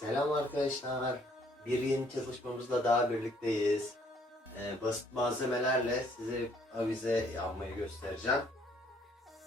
Selam arkadaşlar. Bir yeni çalışmamızla daha birlikteyiz. Ee, basit malzemelerle size avize yapmayı göstereceğim.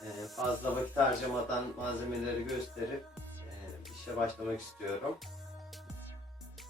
Ee, fazla vakit harcamadan malzemeleri gösterip e, işe başlamak istiyorum.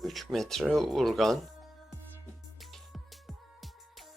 3 metre urgan,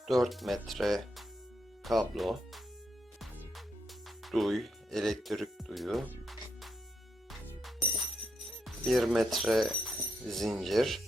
4 metre kablo, duy, elektrik duyu, 1 metre zincir,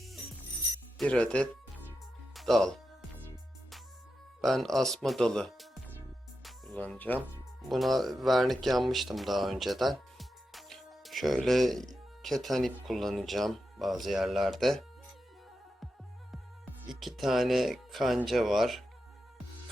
1 adet dal. Ben asma dalı kullanacağım. Buna vernik yanmıştım daha önceden. Şöyle keten ip kullanacağım bazı yerlerde. İki tane kanca var.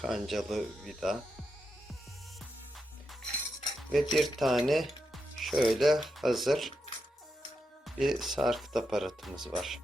Kancalı vida. Ve bir tane şöyle hazır bir sarkıt aparatımız var.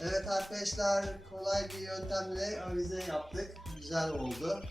Evet arkadaşlar kolay bir yöntemle avize yaptık. Güzel oldu.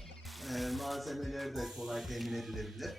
Ee, malzemeleri de kolay temin edilebilir.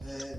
Ee,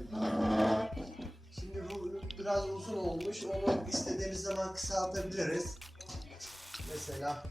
şimdi bu biraz uzun olmuş. Onu istediğimiz zaman kısaltabiliriz. Mesela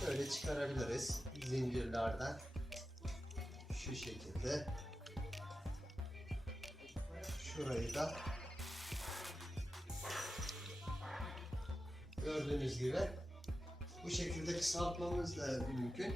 şöyle çıkarabiliriz zincirlerden. Şu şekilde. Şurayı da gördüğünüz gibi bu şekilde kısaltmamız da mümkün.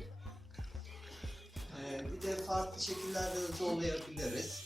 Ee, bir de farklı şekillerde de dolayabiliriz.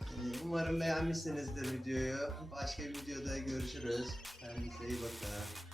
Ee, umarım beğenmişsinizdir videoyu. Başka bir videoda görüşürüz. Kendinize iyi bakın.